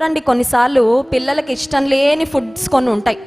చూడండి కొన్నిసార్లు పిల్లలకి ఇష్టం లేని ఫుడ్స్ కొన్ని ఉంటాయి.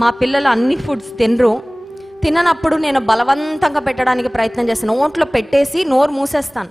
మా పిల్లలు అన్ని ఫుడ్స్ తినరు. తిననప్పుడు నేను బలవంతంగా పెట్టడానికి ప్రయత్నం చేస్తాను. నోట్లో పెట్టేసి నోరు మూసేస్తాను.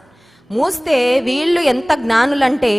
మూస్తే వీళ్ళు ఎంత జ్ఞానులంటే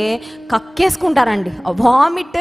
కక్కేసుకుంటారండి. వామిట్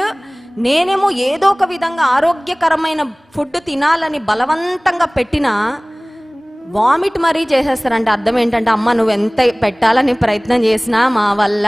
నేనేమో ఏదో ఒక విధంగా ఆరోగ్యకరమైన ఫుడ్ తినాలని బలవంతంగా పెట్టినా వామిట్ మరీ చేసేస్తారంటే అర్థం ఏంటంటే అమ్మ నువ్వు ఎంత పెట్టాలని ప్రయత్నం చేసినా మా వల్ల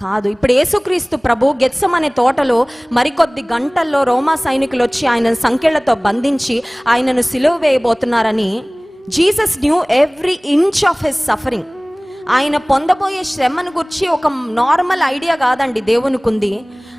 కాదు. ఇప్పుడు యేసుక్రీస్తు ప్రభు గెత్సం అనే తోటలో మరికొద్ది గంటల్లో రోమా సైనికులు వచ్చి ఆయన సంఖ్యలతో బంధించి ఆయనను సిలువ వేయబోతున్నారని Jesus knew every inch of his suffering. ఆయన పొందబోయే శ్రమను గురించి ఒక నార్మల్ ఐడియా కాదండి దేవునికుంది.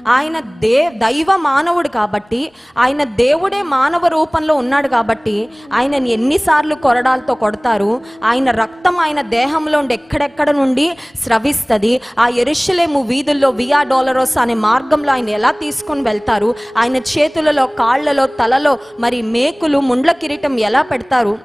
ఆయన దే దైవ మానవుడు కాబట్టి ఆయన దేవుడే మానవ రూపంలో ఉన్నాడు కాబట్టి ఆయనని ఎన్నిసార్లు కొరడాలతో కొడతారు. ఆయన రక్తం ఆయన దేహంలో ఉండి ఎక్కడెక్కడ నుండి స్రవిస్తుంది. ఆ ఎరుషులేము వీధుల్లో వియా డోలరోస్ అనే మార్గంలో ఆయన ఎలా తీసుకొని వెళ్తారు? ఆయన చేతులలో కాళ్ళలో తలలో మరి మేకులు ముండ్ల కిరీటం ఎలా పెడతారు?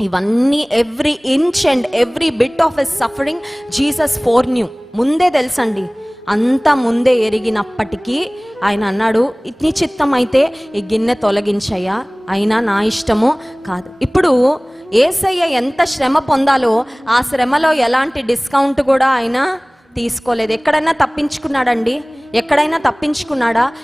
ఇవన్నీ every inch and every bit of his suffering Jesus foreknew. ముందే తెలుసండి. అంత ముందే ఎరిగినప్పటికీ ఆయన అన్నాడు నీ చిత్తం అయితే ఈ గిన్నె తొలగించయ్యా. అయినా నా ఇష్టము కాదు. ఇప్పుడు ఏసయ్య ఎంత శ్రమ పొందాలో ఆ శ్రమలో ఎలాంటి డిస్కౌంట్ కూడా ఆయన తీసుకోలేదు. ఎక్కడైనా తప్పించుకున్నాడండి? ఎక్కడైనా తప్పించుకున్నాడా?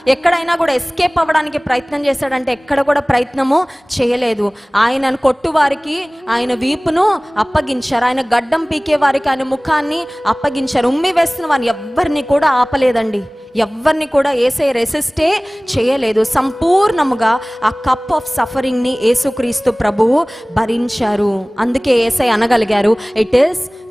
ఎక్కడైనా కూడా ఎస్కేప్ అవ్వడానికి ప్రయత్నం చేశాడంటే ఎక్కడ కూడా ప్రయత్నము చేయలేదు. ఆయనను కొట్టువారికి ఆయన వీపును అప్పగించారు. ఆయన గడ్డం పీకే వారికి ఆయన ముఖాన్ని అప్పగించారు. ఉమ్మి వేస్తున్న వారిని ఎవ్వరిని కూడా ఆపలేదండి. ఎవరిని కూడా ఏసై రెసిస్టే చేయలేదు. సంపూర్ణముగా ఆ కప్ ఆఫ్ సఫరింగ్ని యేసుక్రీస్తు ప్రభువు భరించారు. అందుకే ఏసై అనగలిగారు ఇట్ ఈస్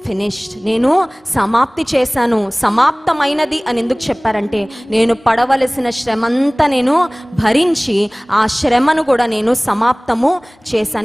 ఫినిష్డ్. నేను సమాప్తి చేశాను. సమాప్తమైనది అని ఎందుకు చెప్పారంటే నేను పడవలసిన శ్రమంతా నేను భరించి ఆ శ్రమను కూడా నేను సమాప్తము చేశాను.